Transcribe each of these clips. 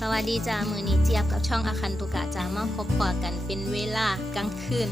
สวัสดีจ้ามือนี้เจี๊ยบกับช่องอาคันตุกะจ้ามาพบปะกันเป็นเวลากลางคืน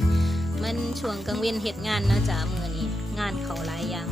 มันช่วงกลางเวียนเหตุงานเนาะจ้ามือนี้งานเขาหลายอย่าง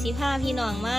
สิพาพี่น้องมา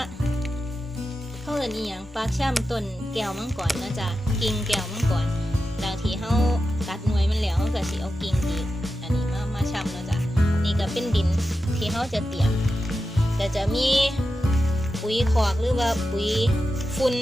เขาเอินอีหยังปากช่ำต้นแก้วมังกรเนาะจ้ากิ่งแก้วมังกรจากที่เฮาตัดหน่วยมันแล้วเฮาก็สิเอากิ่งที่อันนี้มามาช่ำเนาะจ้านี่ก็เป็นดินที่เฮาจะเตรียมก็จะมีปุ๋ยคอกหรือว่าปุ๋ยฝุ่น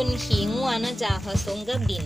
ฝุ่นขี้งัวนาะจ้ะผสมกับดิน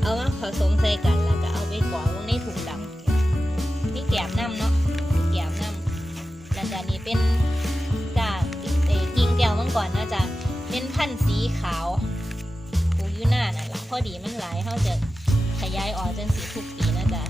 เอามาผสมใส่กันแล้วก็เอาไปกรองลงในถุงดำมีแกมน้ำเนาะมีแกมน้ำแล้วก็นี่เป็นกากเอ่อกิ่งแก้วมังกรเนาะจ้ะเป็นพันธุ์สีขาวปูยูน้านั่นแหละพอดีมันหลายเขาจะขยายออกจนสีทุกปีนะจ๊ะ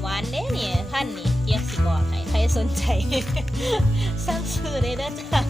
หวานเด้เนี่ยพันธุ์นี่เกียกสิบอกให้ใครสนใจ สั่งซื้อได้เด้อจ้ะ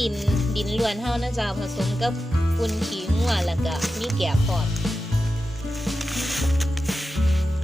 ดินดินล้วนเท่านะจ๊ะผสมกับฝุ่นขี้งัวแล้วก็มีแกบพร้อม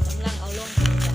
กำลังเอาลงไปจ้ะ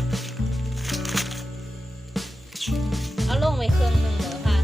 เอาลงไว้เครื่องหนึ่งเด้อค่ะ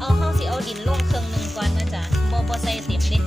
เอาเฮาสิเอาดินลงเครื่องหนึ่งก่อนนะจ๊ะบ่บ่ใส่เต็มเด้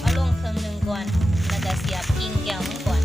เอาลงเครื่องหนึ่งก่อนแล้วก็เสียบกิ่งแก้วมันก่อน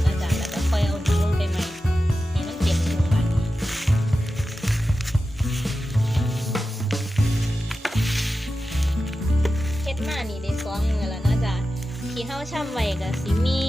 เฮาช่ำไว้ก็สิมี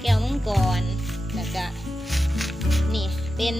แก้วมังกรแล้วก็นี่เป็น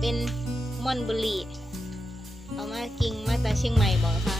เป็นมอนบุรีเอามากิ่งมาจากเชียงใหม่บอกค่ะ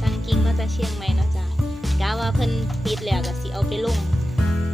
สั่งกิ่งมาจากเชียงใหม่เนาะจ้ะกะว่าเพิ่นปิดแล้วก็สิเอาไปลง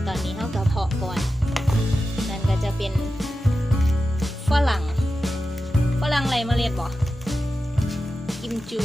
ตอนนี้เฮาก็เพาะก่อนนั่นก็จะเป็นฝรั่งฝรั่งไรเมล็ดบ่กิมจู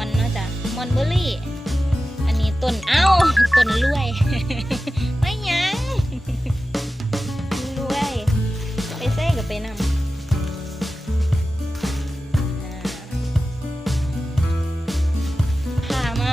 อนเนาะจ๊ะมอนเบอร์รี่ อันนี้ต้นเอ้าต้นลวย ไม่ยังรวย ไปใส่กับไปนำอ่าพามา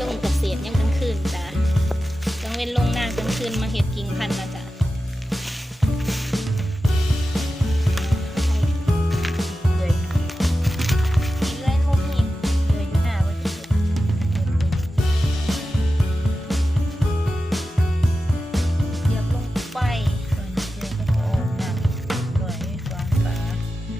ลงเกษตรยังกลางคืนจ้ะกลางเว้นลงหน้ากลางคืนมาเห็ดกิ่งพันธุ์นะจ๊ะ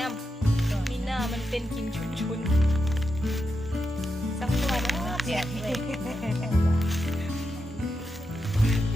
น้ำมีหน้ามันเป็นกินชุนๆสักตัวเนาะแตกเลย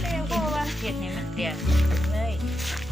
เร็วพอวะเห็ดให้มันแตกเลย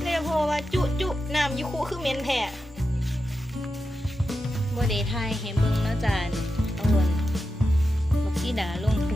เรียกพอว่าจุจุน้ำยูคูคือเหม็นแท้บ่ได้ทายให้เบิ่งเนาะจานเอาเบิ่งบักซีดาลงถุง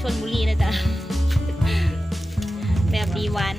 ชนบุรีนะจ๊ะ แบบดีหวาน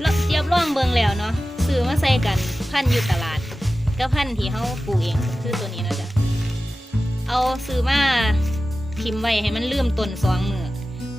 แล้วเจีลองเบิ่งแล้วเนาะซื้อมาใส่กันพันธุ์อยู่ตลาด ก็พันธุ์ที่เฮาปลูกเองคือตัวนี้นะจ๊ะ เอาซื้อมาพิมพ์ไว้ให้มันลืมต้นสองมือ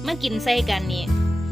มากินใส่กันนี่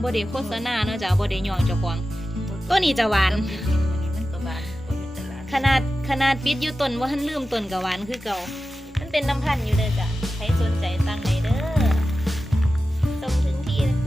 บ่ได้โฆษณาเนาะจ๊ะบ่ได้ย่องเจ้าของตัวนี้จะหวานมันก็บานก็อยู่ตลาดขนาดขนาดปิดอยู่ต้นว่าท่านลืมต้นกับหวานคือเก่า มันเป็นน้ำพันธุ์อยู่เด้อจ้ะใครสนใจตั้งไหน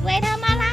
ไว้ทำอะไร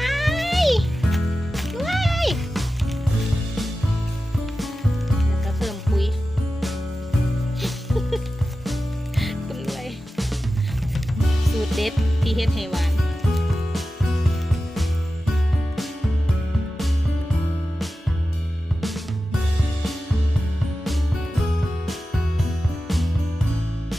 ไว้แล้วก็เพิ่มปุ๋ย คุณรวย สูตรเด็ดที่เฮ็ดให้หวาน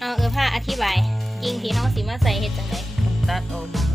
เอาเออผ้าอธิบาย กิ่งที่เฮาสิมาใส่เฮ็ดจังไดต้องตัดออก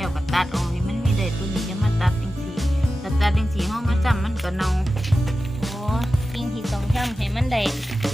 แล้วก็ตัดออกให้มันมีได้ตัวนี้จะมาตัดจังสีแต่ตัดจังสีเฮามาจำมันก็เน่าโอ้กิ่งที่สองทำให้มันได้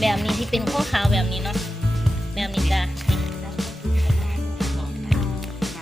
แบบนี้ที่เป็นขาวๆแบบนี้เนาะแบบนี้จ้ะ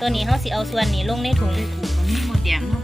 ตัวนี้เฮาสิเอาส่วนนี้ลงในถุงมันมีหมดแดงเฮาก็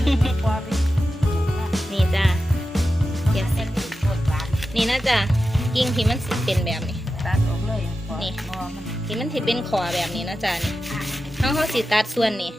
นไม่กว่าไปถูกนะนี่จ้ะเก็บเส้นถึงบนบานนี่นะจ้ะกิ่งที่มันสิเป็นแบบนี้ตัดออกเลยก่อนี่งอมันที่มันสิเป็นขอแบบนี้นะจ้ะนี่เฮาเฮาสิตัดส่วนนี้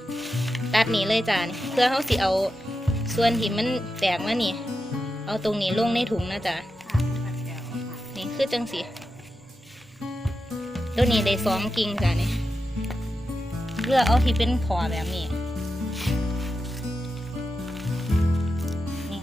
ตัดนี้เลยจ้ะนี่เพื่อเฮาสิเอาส่วนที่มันแตกมานี่ เอาตรงนี้ลงในถุงนะจ้ะนี่คือจังสีตัวนี้ได้สองกิ่งจ้ะนี่เลือกเอาที่เป็นคอแบบนี้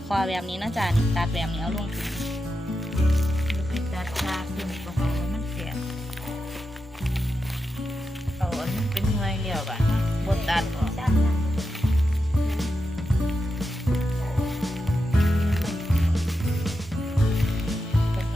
นี่คอแบบนี้นะจ๊ะนี่ตัดแบบนี้เอาลงถุงไปตัดชาขึ้นก็เอามันเสียเอาอันนี้เป็นหน่วยเลี้ยวบ้านบดตัดออกเป็นเ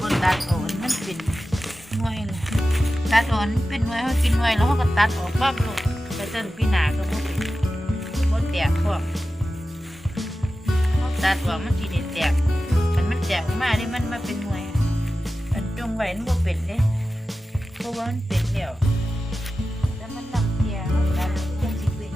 อนตัดออกอันมันเป็นหน่วยเลยตัดออกอันเป็นหน่วยเขากินหน่วยแล้วเขาก็ตัดออกปั๊บลูก ไปเต้นพี่นาก็บ่เป็นบ่แตกพวกตัดว่ามันสีแตกมันมันแตกออกมาดิมันมาเป็นหน่วย มันจงไว้มันบ่เป็นเด้เพราะว่ามันเป็นแล้วแต่มันลำเทียมันตัดยังสิเป็น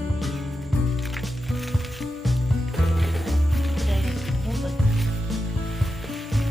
เลยหูเบิด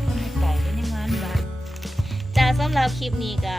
มันไม่ไก่ไปในงานบ้านจ้าสำหรับคลิปนี้ก็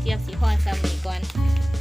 เทียบสีพรซ้ำนี้ก่อน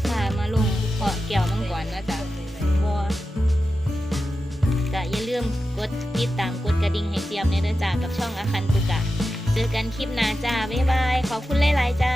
ถ้ามาลง พาะแก้วมังกรนะจ๊ะบัวจะอย่าลืมกดติดตามกดกระดิ่งให้เจียมในเด้อจ้ากับช่องอาคันตุกะ เจอกันคลิปหน้าจ้า บ๊ายบาย ขอบคุณหลายๆจ้า